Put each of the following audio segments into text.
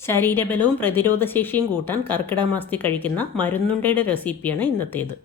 ശരീരബലവും പ്രതിരോധശേഷിയും കൂട്ടാൻ കർക്കിടക മാസത്തിൽ കഴിക്കുന്ന മരുന്നുണ്ടയുടെ റെസിപ്പിയാണ് ഇന്നത്തേത്.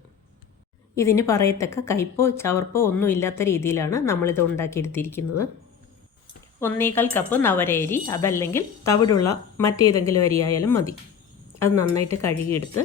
ഇതിന് പറയത്തക്ക കയ്പോ ചവർപ്പോ ഒന്നും ഇല്ലാത്ത രീതിയിലാണ് നമ്മളിത് ഉണ്ടാക്കിയെടുത്തിരിക്കുന്നത്. ഒന്നേകാൽ കപ്പ് നവരയരി അതല്ലെങ്കിൽ തവിടുള്ള മറ്റേതെങ്കിലും അരിയായാലും മതി. അത് നന്നായിട്ട് കഴുകിയെടുത്ത്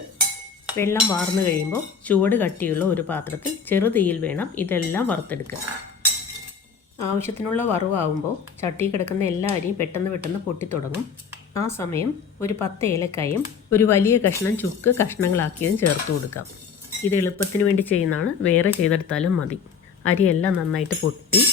വെള്ളം വാർന്നു കഴിയുമ്പോൾ ചുവട് കട്ടിയുള്ള ഒരു പാത്രത്തിൽ ചെറുതീയിൽ വേണം ഇതെല്ലാം വറുത്തെടുക്കുക ആവശ്യത്തിനുള്ള വറവാകുമ്പോൾ ചട്ടി കിടക്കുന്ന എല്ലാ അരിയും പെട്ടെന്ന് പെട്ടെന്ന് പൊട്ടിത്തുടങ്ങും. ആ സമയം ഒരു പത്ത് ഏലക്കായും ഒരു വലിയ കഷ്ണം ചുക്ക് കഷ്ണങ്ങളാക്കിയതും ചേർത്ത് കൊടുക്കാം. ഇത് എളുപ്പത്തിന് വേണ്ടി ചെയ്യുന്നതാണ്. വേറെ ചെയ്തെടുത്താലും മതി. അരിയെല്ലാം നന്നായിട്ട് പൊട്ടി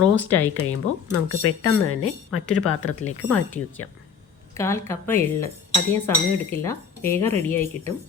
റോസ്റ്റ് ആയി കഴിയുമ്പോൾ നമുക്ക് പെട്ടെന്ന് തന്നെ മറ്റൊരു പാത്രത്തിലേക്ക് മാറ്റി വയ്ക്കാം. കാൽ കപ്പ് എള്ള്. അധികം സമയമെടുക്കില്ല. വേഗം റെഡിയായി കിട്ടും.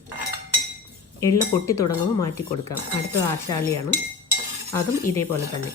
എള്ള് പൊട്ടി തുടങ്ങുമ്പോൾ മാറ്റി കൊടുക്കാം. അടുത്തത് ആശാലിയാണ്. അതും ഇതേപോലെ തന്നെ.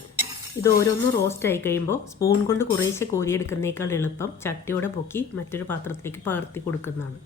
ഇത് ഓരോന്നും റോസ്റ്റ് ആയി കഴിയുമ്പോൾ സ്പൂൺ കൊണ്ട് കുറേശ്ശെ കോരിയെടുക്കുന്നേക്കാൾ എളുപ്പം ചട്ടിയോടെ പൊക്കി മറ്റൊരു പാത്രത്തിലേക്ക് പകർത്തി കൊടുക്കുന്നതാണ്.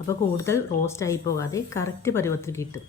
അപ്പോൾ കൂടുതൽ റോസ്റ്റ് ആയി പോകാതെ കറക്റ്റ് പരുവത്തിൽ കിട്ടും.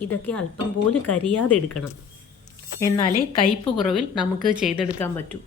ഇതൊക്കെ അല്പം പോലും കരിയാതെ എടുക്കണം. എന്നാലേ കയ്പ് കുറവിൽ നമുക്ക് ചെയ്തെടുക്കാൻ പറ്റൂ.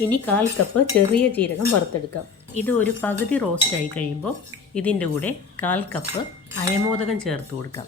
ഇനി കാൽ കപ്പ് ചെറിയ ജീരകം വറുത്തെടുക്കാം. ഇത് ഒരു പകുതി റോസ്റ്റ് ആയി കഴിയുമ്പോൾ ഇതിന്റെ കൂടെ കാൽ കപ്പ് അയമോദകം ചേർത്ത് കൊടുക്കാം.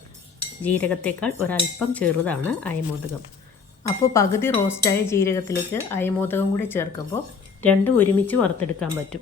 ജീരകത്തേക്കാൾ ഒരല്പം ചെറുതാണ് അയമോദകം. അപ്പോൾ പകുതി റോസ്റ്റായ ജീരകത്തിലേക്ക് അയമോദകം കൂടി ചേർക്കുമ്പോൾ രണ്ടും ഒരുമിച്ച് വറുത്തെടുക്കാൻ പറ്റും.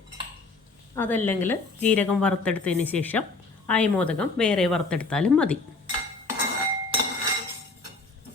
അതല്ലെങ്കിൽ ജീരകം വറുത്തെടുത്തതിന് ശേഷം അയമോദകം വേറെ വറുത്തെടുത്താലും മതി.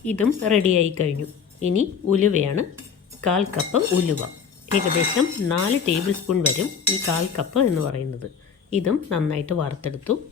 ഇതും റെഡിയായി കഴിഞ്ഞു. ഇനി ഉലുവയാണ് കാൽ കപ്പ് ഉലുവ. ഏകദേശം നാല് ടേബിൾ സ്പൂൺ വരും ഈ കാൽ കപ്പ് എന്ന് പറയുന്നത്. ഇതും നന്നായിട്ട് വറുത്തെടുത്തു.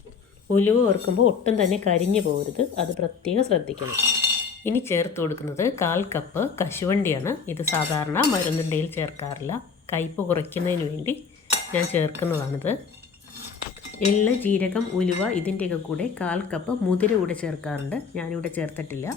ഉലുവ ഓർക്കുമ്പോൾ ഒട്ടും തന്നെ കരിഞ്ഞു പോകരുത്. അത് പ്രത്യേകം ശ്രദ്ധിക്കണം. ഇനി ചേർത്ത് കൊടുക്കുന്നത് കാൽ കപ്പ് കശുവണ്ടിയാണ്. ഇത് സാധാരണ മരുന്നുണ്ടയിൽ ചേർക്കാറില്ല. കയ്പ് കുറയ്ക്കുന്നതിന് വേണ്ടി ഞാൻ ചേർക്കുന്നതാണിത്. എള്ള് ജീരകം ഉലുവ ഇതിന്റെയൊക്കെ കൂടെ കാൽ കപ്പ് മുതിര കൂടെ ചേർക്കാറുണ്ട്. ഞാനിവിടെ ചേർത്തിട്ടില്ല.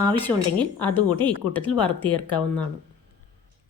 ആവശ്യമുണ്ടെങ്കിൽ അതുകൂടെ ഈ കൂട്ടത്തിൽ വറുത്ത് ചേർക്കാവുന്നതാണ്.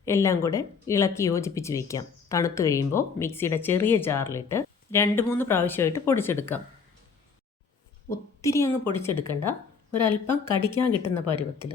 എല്ലാം കൂടെ ഇളക്കി യോജിപ്പിച്ച് വയ്ക്കാം തണുത്ത് കഴിയുമ്പോൾ മിക്സിയുടെ ചെറിയ ജാറിലിട്ട് രണ്ട് മൂന്ന് പ്രാവശ്യമായിട്ട് പൊടിച്ചെടുക്കാം. ഒത്തിരി അങ്ങ് പൊടിച്ചെടുക്കണ്ട. ഒരല്പം കടിക്കാൻ കിട്ടുന്ന പരുവത്തിൽ.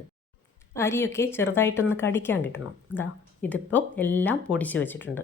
അരിയൊക്കെ ചെറുതായിട്ടൊന്ന് കടിക്കാൻ കിട്ടണം. ഇതാ ഇതിപ്പോൾ എല്ലാം പൊടിച്ച് വെച്ചിട്ടുണ്ട്.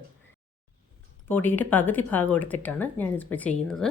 പൊടിയുടെ പകുതി ഭാഗം എടുത്തിട്ടാണ് ഞാനിതിപ്പോൾ ചെയ്യുന്നത്.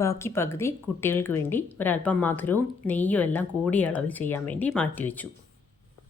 ബാക്കി പകുതി കുട്ടികൾക്ക് വേണ്ടി ഒരല്പം മധുരവും നെയ്യും എല്ലാം കൂടിയ അളവിൽ ചെയ്യാൻ വേണ്ടി മാറ്റി വെച്ചു.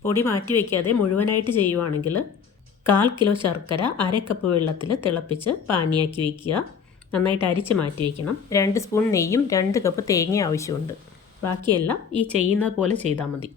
പൊടി മാറ്റി വയ്ക്കാതെ മുഴുവനായിട്ട് ചെയ്യുവാണെങ്കിൽ കാൽ കിലോ ശർക്കര അര കപ്പ് വെള്ളത്തിൽ തിളപ്പിച്ച് പാനിയാക്കി വയ്ക്കുക നന്നായിട്ട് അരിച്ച് മാറ്റി വയ്ക്കണം രണ്ട് സ്പൂൺ നെയ്യും രണ്ട് കപ്പ് തേങ്ങ ആവശ്യമുണ്ട്. ബാക്കിയെല്ലാം ഈ ചെയ്യുന്നത് പോലെ ചെയ്താൽ മതി.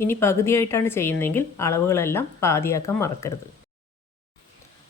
ഇനി പകുതിയായിട്ടാണ് ചെയ്യുന്നതെങ്കിൽ അളവുകളെല്ലാം പാതിയാക്കാൻ മറക്കരുത്.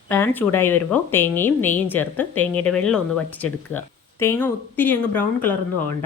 പാൻ ചൂടായി വരുമ്പോൾ തേങ്ങയും നെയ്യും ചേർത്ത് തേങ്ങയുടെ വെള്ളം ഒന്ന് വറ്റിച്ചെടുക്കുക. തേങ്ങ ഒത്തിരി അങ്ങ് ബ്രൗൺ കളറൊന്നും ആവണ്ട.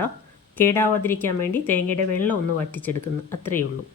കേടാവാതിരിക്കാൻ വേണ്ടി തേങ്ങയുടെ വെള്ളം ഒന്ന് വറ്റിച്ചെടുക്കുന്നു. അത്രയേ ഉള്ളൂ.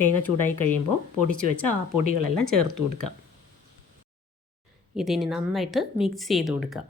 തേങ്ങ ചൂടായി കഴിയുമ്പോൾ പൊടിച്ചു വെച്ച ആ പൊടികളെല്ലാം ചേർത്ത് കൊടുക്കാം. ഇതിനി നന്നായിട്ട് മിക്സ് ചെയ്ത് കൊടുക്കാം.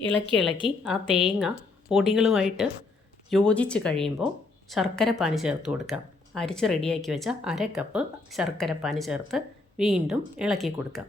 ഇളക്കി ഇളക്കി ആ തേങ്ങ പൊടികളുമായിട്ട് യോജിച്ച് കഴിയുമ്പോൾ ശർക്കരപ്പാനി ചേർത്ത് കൊടുക്കാം. അരിച്ച് റെഡിയാക്കി വെച്ച അര കപ്പ് ശർക്കരപ്പാനി ചേർത്ത് വീണ്ടും ഇളക്കി കൊടുക്കാം.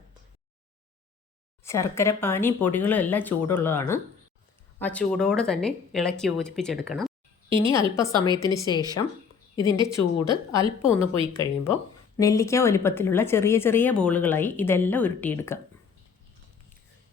ശർക്കരപ്പാനി പൊടികളും എല്ലാം ചൂടുള്ളതാണ്. ആ ചൂടോടെ തന്നെ ഇളക്കി യോജിപ്പിച്ചെടുക്കണം. ഇനി അല്പസമയത്തിന് ശേഷം ഇതിന്റെ ചൂട് അല്പം ഒന്ന് പോയി കഴിയുമ്പോൾ നെല്ലിക്ക വലിപ്പത്തിലുള്ള ചെറിയ ചെറിയ ബോളുകളായി ഇതെല്ലാം ഉരുട്ടിയെടുക്കാം.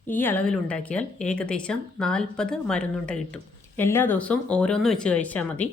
ഈ അളവിലുണ്ടാക്കിയാൽ ഏകദേശം നാൽപ്പത് മരുന്നുണ്ട കിട്ടും. എല്ലാ ദിവസവും ഓരോന്ന് വെച്ച് കഴിച്ചാൽ മതി.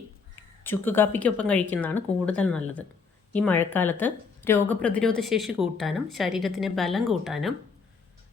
ചുക്ക് കാപ്പിക്കൊപ്പം കഴിക്കുന്നതാണ് കൂടുതൽ നല്ലത്. ഈ മഴക്കാലത്ത് രോഗപ്രതിരോധ ശേഷി കൂട്ടാനും ശരീരത്തിന് ബലം കൂട്ടാനും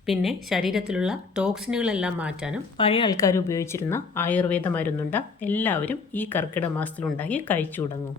പിന്നെ ശരീരത്തിലുള്ള ടോക്സിനുകളെല്ലാം മാറ്റാനും പഴയ ആൾക്കാർ ഉപയോഗിച്ചിരുന്ന ആയുർവേദ മരുന്നുണ്ട എല്ലാവരും ഈ കർക്കിടക മാസത്തിലുണ്ടാക്കി കഴിച്ചു തുടങ്ങും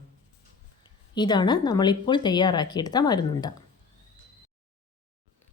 ഇതാണ് നമ്മളിപ്പോൾ തയ്യാറാക്കിയെടുത്ത മരുന്നുണ്ട.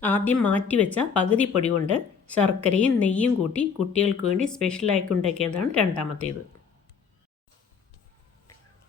ആദ്യം മാറ്റിവെച്ച പകുതി പൊടി കൊണ്ട് ശർക്കരയും നെയ്യും കൂട്ടി കുട്ടികൾക്ക് വേണ്ടി സ്പെഷ്യലായിട്ട് ഉണ്ടാക്കിയതാണ് രണ്ടാമത്തേത്.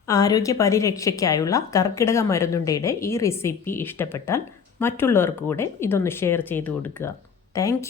ആരോഗ്യ പരിരക്ഷയ്ക്കായുള്ള കർക്കിടക മരുന്നുണ്ടയുടെ ഈ റെസിപ്പി ഇഷ്ടപ്പെട്ടാൽ മറ്റുള്ളവർക്ക് കൂടെ ഇതൊന്ന് ഷെയർ ചെയ്ത് കൊടുക്കുക. താങ്ക്